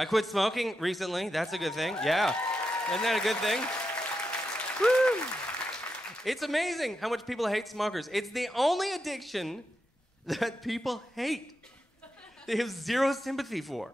I quit smoking recently. That's a good thing. Yeah. Isn't that a good thing? Woo. It's amazing how much people hate smokers. It's the only addiction that people hate. They have zero sympathy for.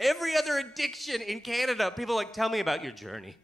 Every other addiction in Canada, people like, tell me about your journey.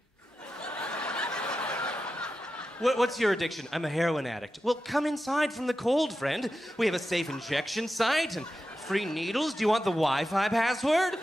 What, what's your addiction? I'm a heroin addict. Well, come inside from the cold, friend. We have a safe injection site and free needles. Do you want the Wi Fi password?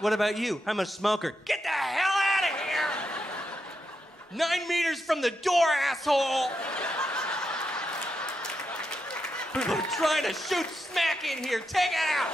What about you? I'm a smoker. Get the hell out of here! Nine meters from the door, asshole! People are trying to shoot smack in here. Take it out!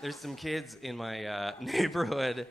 There's some kids in my uh, neighborhood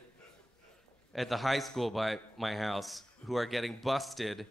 at the high school by my house who are getting busted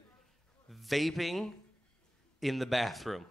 vaping in the bathroom.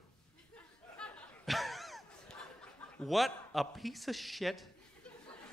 what a piece of shit.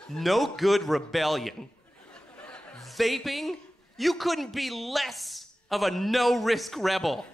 No good rebellion. Vaping? You couldn't be less of a no risk rebel.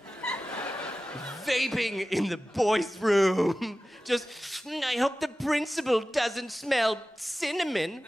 Vaping in the boys' room. Just, mm, I hope the principal doesn't smell cinnamon.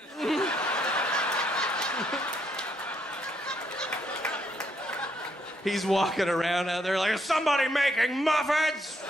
He's walking around out there like, is somebody making muffins?